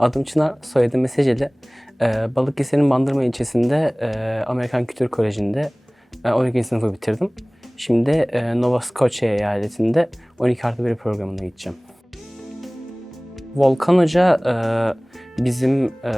Adım Çınar, soyadım Meseceli. Ee, Balıkesir'in Bandırma ilçesinde e, Amerikan Kültür Koleji'nde e, 12. sınıfı bitirdim. Şimdi e, Nova Scotia eyaletinde 12 artı 1 programına gideceğim. Volkan Hoca e, bizim e,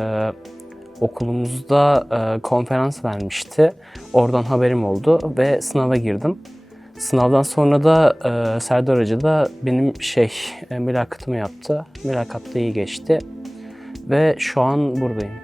okulumuzda e, konferans vermişti. Oradan haberim oldu ve sınava girdim. Sınavdan sonra da e, Serdar Hoca da benim şey e, mülakatımı yaptı. Mülakat da iyi geçti ve şu an buradayım.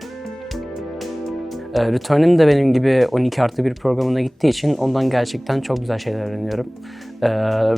E, Return'im de benim gibi 12 artı 1 programına gittiği için ondan gerçekten çok güzel şeyler öğreniyorum. E,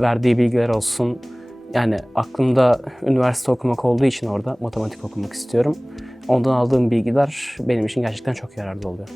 verdiği bilgiler olsun. Yani aklımda üniversite okumak olduğu için orada matematik okumak istiyorum. Ondan aldığım bilgiler benim için gerçekten çok yararlı oluyor.